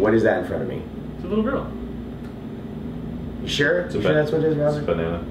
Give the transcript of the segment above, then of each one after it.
What is that in front of me? It's a little girl. You sure? It's You sure that's what it is, It's a banana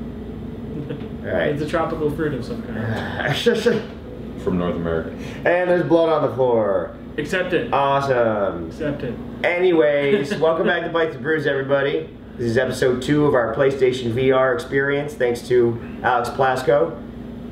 All right. It's a tropical fruit of some kind. from North America. And there's blood on the floor. Accept it. Awesome. Accept it. Anyways, welcome back to Bytes N' Brews, everybody. This is episode two of our PlayStation VR experience, thanks to Alex Plasko.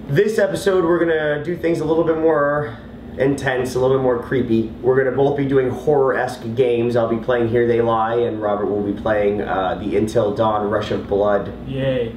This episode, we're gonna do things a little bit more intense, a little bit more creepy. We're gonna both be doing horror-esque games. I'll be playing Here They Lie, and Robert will be playing uh, the Until Dawn Rush of Blood. Yay.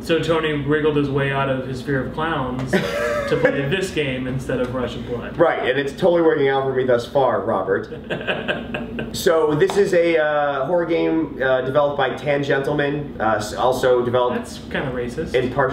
So Tony wriggled his way out of his fear of clowns to play this game instead of Rush of Blood. Right, and it's totally working out for me thus far, Robert. So this is a uh, horror game uh, developed by Tan Gentleman, uh, also developed That's kind of racist. in part.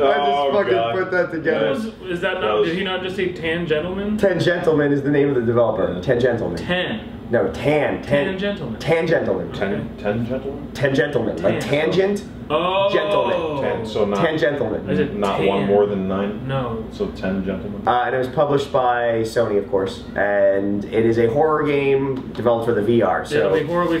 I just Oh, fucking God. put that What together. was, is that That not? Did he not just say Tan Gentleman? Ten Gentleman is the name of the developer. Yeah. Ten Gentleman. Ten. No, Tan. Tan Gentleman. Tan Gentleman. Ten, ten gentlemen? Ten Gentleman. Like Tan. tangent. Oh. Gentleman. Ten, so not, Ten Gentleman. Is it not tan? one more than nine? No. So ten gentlemen? Uh, and it was published by Sony, of course. And it is a horror game developed for the VR. It'll be horribly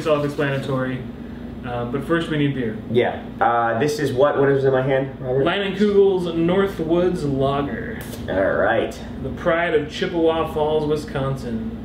self-explanatory. Uh, but first, we need beer. yeah, uh, this is what what is in my hand, Robert? Leinenkugel's Northwoods Lager, All right, the pride of Chippewa Falls, Wisconsin.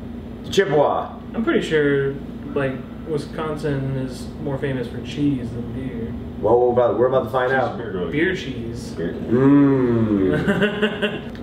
Chippewa. I'm pretty sure, like, Wisconsin is more famous for cheese than beer. Well, we're about, we're about to find out. Beer go- Beer cheese. Beer. Mmm.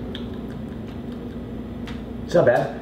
It's not bad.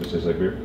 This tastes like beer?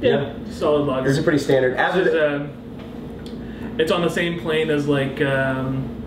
yeah, solid lager. This is pretty standard. After This is, the, um, it's on the same plane as like um,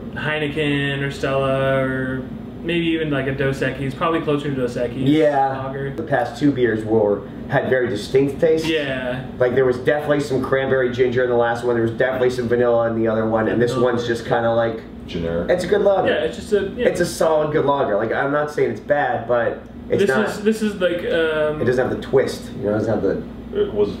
Heineken or Stella or maybe even like a Dos Equis. Probably closer to Dos Equis. yeah, Lager. the past two beers were had very distinct tastes. Yeah. Like there was definitely some cranberry ginger in the last one. There was definitely some vanilla in the other one, and this Vanilla. one's just kind of like Generic? it's a good lager. Yeah, it's just a. Yeah. It's a solid good lager. Like I'm not saying it's bad, but it's this not. is this is like um, it doesn't have the twist. You know, it doesn't have the. It was a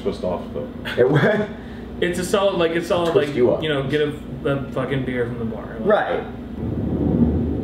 twist off, though. It, It's a solid like it's solid Twist like you up. know get a, a fucking beer from the bar. Like, right.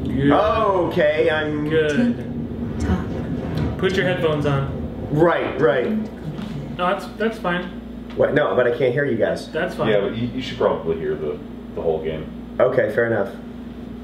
Good. Okay, I'm. Good. Talk. Put your headphones on. Right, right. No, that's that's fine. What? No, but I can't hear you guys. That's fine. Yeah, but you, you should probably hear the, the whole game. Okay, fair enough.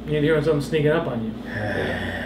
You need to hear something sneaking up on you.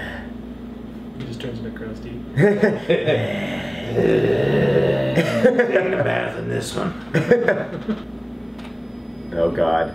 He just turns into crusty. Taking a bath in this one. oh God.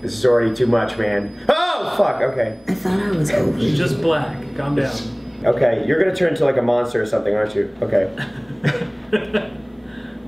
This is already too much, man. Oh fuck. Okay. I thought I was over you. Just black. Calm down. Okay. You're gonna turn into like a monster or something, aren't you? Okay.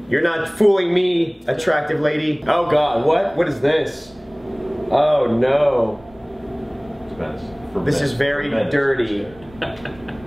You're not fooling me, attractive lady. Oh God. What? What is this? Oh no. Depends. For This men- is very for dirty.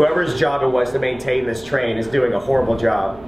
Whoever's job it was to maintain this train is doing a horrible job.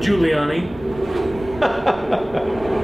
Giuliani.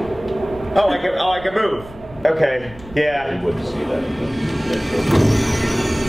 Oh, I can. Oh, I can move. Okay. Yeah. You Yeah. wouldn't see that.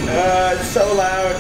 Uh, it's so loud.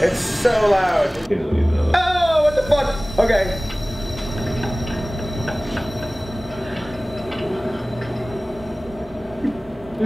It's so loud. You don't even know that. Oh, what the fuck? Okay.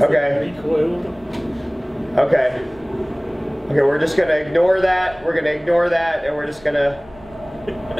Okay. Okay. Okay, we're just gonna ignore that. We're gonna ignore that, and we're just gonna.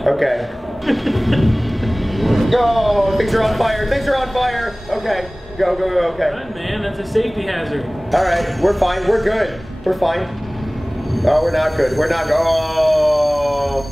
Okay. Go! Things are on fire. Things are on fire. Okay. Go, go, go. Okay. Run, man. That's a safety hazard. All right. We're fine. We're good. We're fine. Oh, we're not good. We're not. Oh.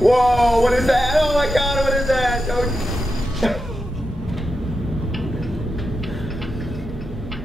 Whoa! What is that? Oh my God! What is that? Oh.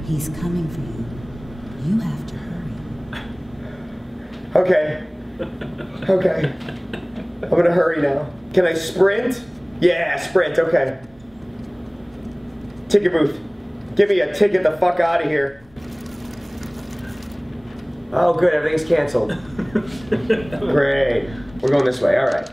He's coming for you. You have to hurry. Okay. Okay. I'm gonna hurry now. Can I sprint? Yeah, sprint. Okay. Ticket booth. Give me a ticket the fuck out of here. Oh, good. Everything's canceled. Great. We're going this way. All right.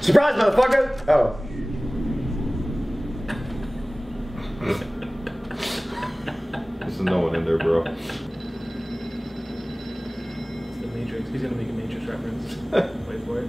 Surprise, motherfucker! Oh. There's no one in there, bro. It's the Matrix. He's gonna make a Matrix reference. Wait for it.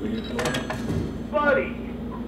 Weird. Buddy,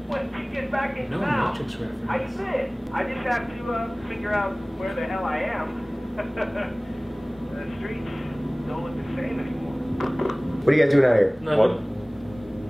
when you get back in No town? Matrix reference. How you been? I just have to uh, figure out where the hell I am. The streets don't look the same anymore. What are you guys doing out here? Nothing. What?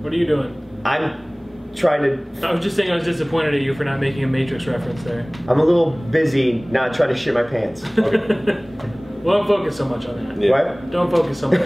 What are you doing? I'm trying to. I was just saying I was disappointed at you for not making a Matrix reference there. I'm a little busy not trying to shit my pants. well, don't focus so much on that. Yeah. What? Don't focus so much.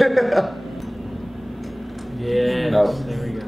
yes. No. There we go.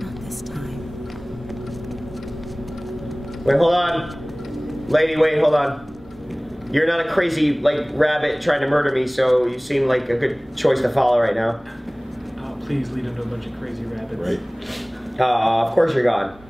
Not this time. Wait, hold on. Lady, wait, hold on. You're not a crazy, like, rabbit trying to murder me, so you seem like a good choice to follow right now. Oh, please lead him to a bunch of crazy rabbits. Right. Uh, of course you're gone.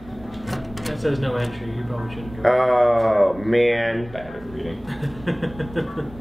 That says no entry. You probably shouldn't go. Oh, man. Bad at reading.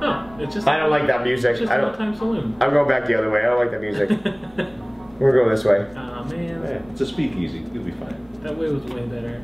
oh, it's just. I don't like that music. It's just I an don't. old-time saloon. I'm going back the other way. I don't like that music. We're going this way. Oh man, Yeah, it's a speakeasy. You'll be fine. that way was way better.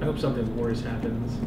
I hope something worse happens.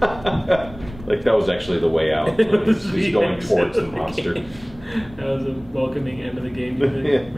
like that was actually the way out. It was He's, he's going towards the of monster. Game. That was a welcoming end of the game. music.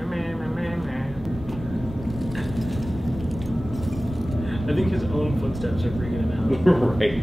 I think his own footsteps are freaking him out. right.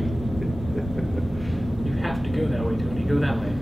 You have to go that way, Tony. Go that way.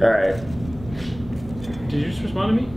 All right. Did you just respond to me?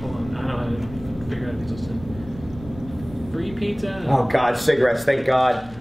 Hold on. I don't know how to figure out if he's listening. Free pizza. Oh, God, cigarettes. Thank God.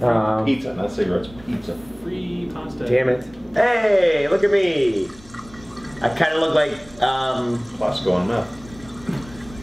Um, Pizza, not cigarettes. Pizza. Free pasta. damn it. Hey, look at me. I kind of look like um, Plasko on meth.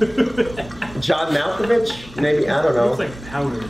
John Malkovich. Maybe I don't know. Looks like powder.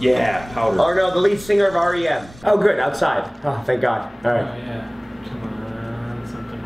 Yeah, powder. Oh no, the lead singer of REM. Oh, good, outside. Oh, thank God. All Oh right. yeah. Come on, something.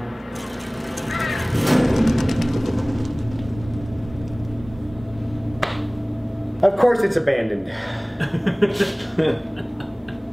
Of course, it's abandoned.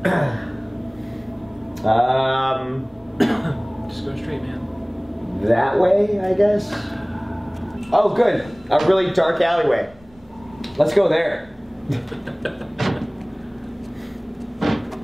Um, Just go straight, man. That way, I guess. Oh, good. A really dark alleyway. Let's go there.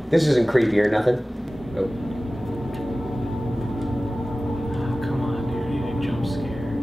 this isn't creepy or nothing. Nope. Oh, come on, dude. You need a jump scare.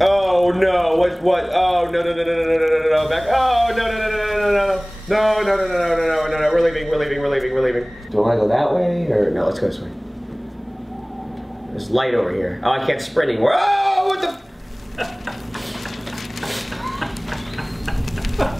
Oh no! What? What? Oh no! No! No! No! No! No! No! No! Back! Oh no! No! No! No! No! No! No! No! No! No! No! No! No! No! No! We're leaving! We're leaving! We're leaving! We're leaving! Do I want to go that way or no? Let's go this way. There's light over here. Oh, I can't sprint anymore. Oh, what the?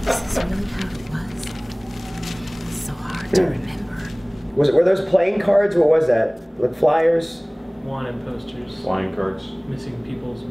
This is really how it was. It's so hard to hmm. remember. Was it? Were those playing cards? What was that? Like flyers? Wanted posters. Flying cards. Missing people's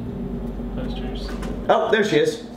posters. Oh, there she is.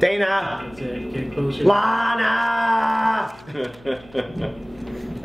Dana. That's it. Get closer. Lana.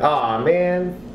Aw, man.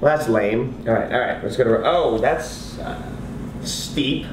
Well, that's lame. All right, all right. Let's go to. Oh, that's uh, steep.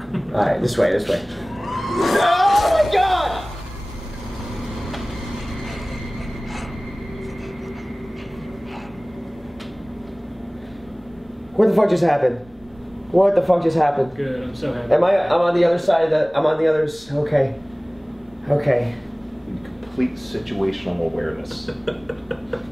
All right, this way, this way. Oh my God! What the fuck just happened? What the fuck just happened? Good. I'm so happy. Am I? I'm on the other side of the. I'm on the others. Okay. Okay. Complete situational awareness.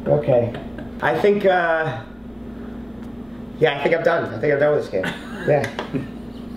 Okay. I think, uh. Yeah, I think I'm done. I think I'm done with this game. Yeah.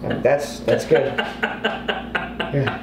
Yeah, That's that's good. Yeah.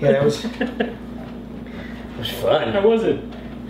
Yeah, that was. That was fun. How was it?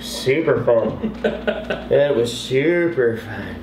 Super fun. It was super fun.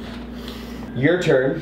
Your turn.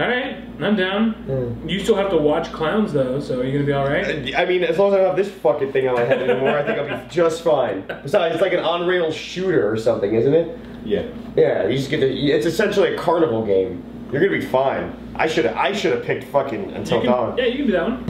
All right, I'm down. Hmm. You still have to watch clowns though, so are you gonna be all right? I mean, as long as I don't have this fucking thing on my head anymore, I think I'll be just fine. Besides, it's like an on-rail shooter or something, isn't it? yeah. Yeah, you just get to. It's essentially a carnival game. You're gonna be fine. I should. I should have picked fucking Until You can- Dawn. yeah, you can do that one.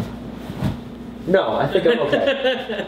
No, I think I'm okay.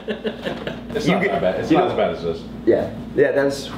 It's You not get- that bad. It's not know- as bad as this. yeah, yeah. That's.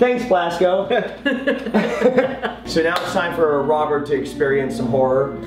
Thanks, Plasko. so now it's time for Robert to experience some horror.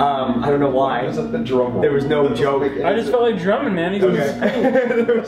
um, I don't know why. Is that the drum? There was no joke. I just felt like drumming, man. He's Okay.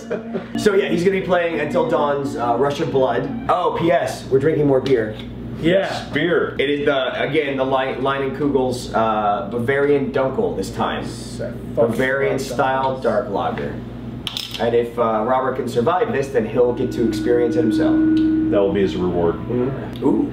so yeah, he's gonna be playing Until Dawn's uh, Rush of Blood. Oh, P.S. We're drinking more beer. yeah. Beer. It is the again the line, Leinenkugel's uh, Bavarian Dunkel this time. Bavarian style dark lager. And if uh, Robert can survive this, then he'll get to experience it himself. That will be his reward. Ooh.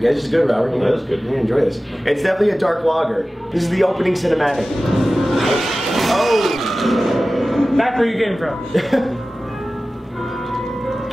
Yeah, this is good, Robert. That is good. You enjoy this. It's definitely a dark lager. This is the opening cinematic. Oh, Back where you came from.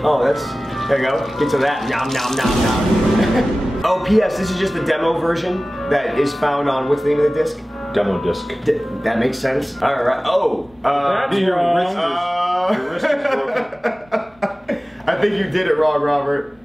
oh, that's there you go. Get to that. Nom nom nom nom. oh, P.S. This is just the demo version that is found on what's the name of the disc? Demo disc. D- that makes sense. All right. Oh, uh, That's your wrong. wrist is- uh, your wrist is broken. I think you did it wrong, Robert.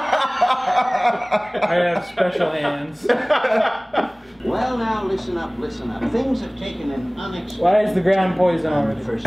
I have special hands. Well, now listen up, listen up. Things have taken an unexpected. Why is the ground poison turn already? First,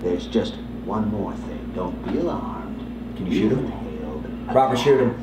there's just one more thing. Don't be alarmed. Can you shoot him? inhaled Robert, shoot him.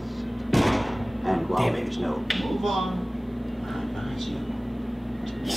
And while Damn it. there's no move on, I advise you.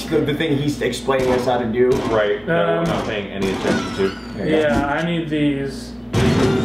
The, the thing he's explaining us how to do. Right. That Um, we're not paying any attention to. There. Yeah, I need these.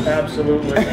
Absolutely.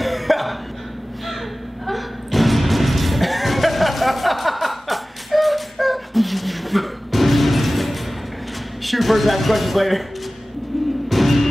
Shoot first, ask questions later.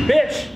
Bitch!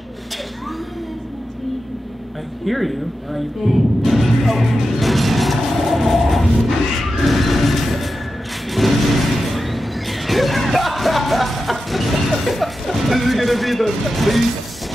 I hear you. Uh, you- This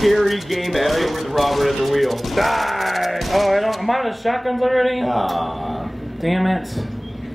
scary game ever with Robert at the wheel. Die! Oh, I don't. Am I out of shotguns already? Ah. Damn it.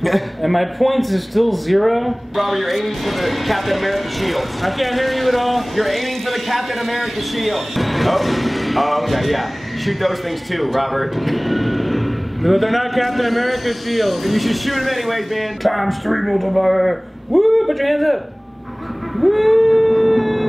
And my points is still zero. Robert, you're aiming for the Captain America shield. I can't hear you at all. You're aiming for the Captain America shield. Oh. Oh, okay, yeah. Shoot those things too, Robert. No, they're not Captain America shields. You should shoot them anyways, man. Times three multiplier. Woo! Put your hands up. Woo!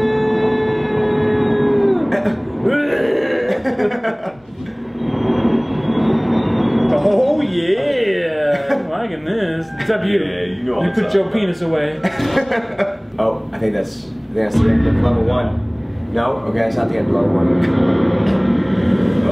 oh yeah! I'm liking this. Except you. Yeah, you know what You put your about. penis away. oh, I think that's I think that's the end of level one. No? Okay, that's not the end of level one.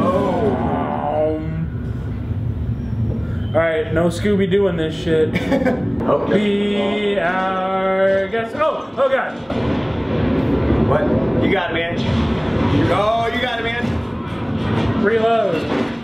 Oh. Um, all right, no Scooby doing this shit. Oh, no. Be our guest. Oh, oh god. What? You got it, man. Oh, you got it, man. Reload.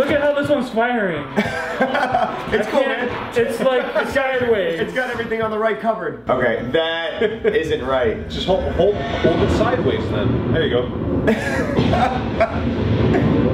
Look at how this one's firing. it's I cool, man. It's like It's got, it's got everything on the right covered. Okay, that isn't right. Just hold, hold, hold it sideways then. There you go.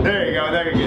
There you go, there you go.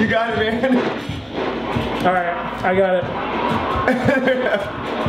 You got it, man. All right, I got it.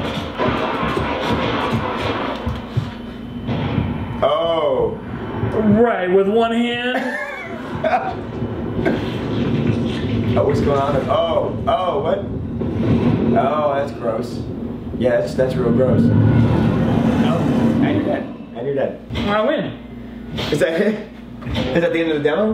Right, with one hand. Oh, what's going on? Oh, oh, what? Oh, that's gross. Yeah, that's that's real gross. Oh, and you're dead. And you're dead. I win. Is that it? Is that the end of the demo?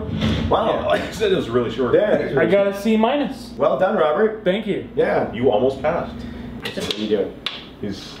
Wow. Yeah, like I said, it was really short. Yeah, it is I really- got a C minus. Well done, Robert. Thank you. Yeah. You almost passed. What are you doing? He's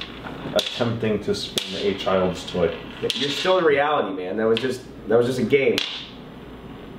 attempting to spin a child's toy. You're still in reality, man. That was just that was just a game.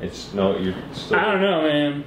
It's no, you're still. I don't know, man.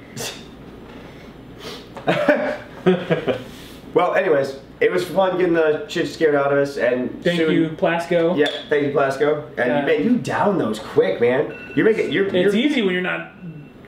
Well, anyways, it was fun getting the shit scared out of us, and Thank soon- you, Plasko. Yeah, thank you, Plasko. And Yeah. man, you down those quick, man. You're making you're. It's you're easy when you're not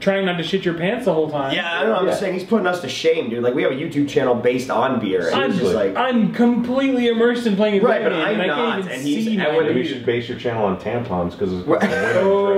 trying not to shit your pants the whole time. Yeah, I don't know. I'm just saying he's putting us to shame, dude. Like we have a YouTube channel based on beer, and I'm just like, I'm completely immersed in playing a Right, video but game, I'm and I not, can't even and he's- see I my wouldn't- Maybe you should base your channel on tampons because it's. Right. Oh,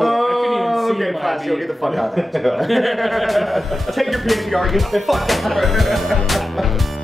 oh, I couldn't even see oh, okay, my Plasko, beard. get the fuck out of there. Take your PNPR, get the fuck out of there.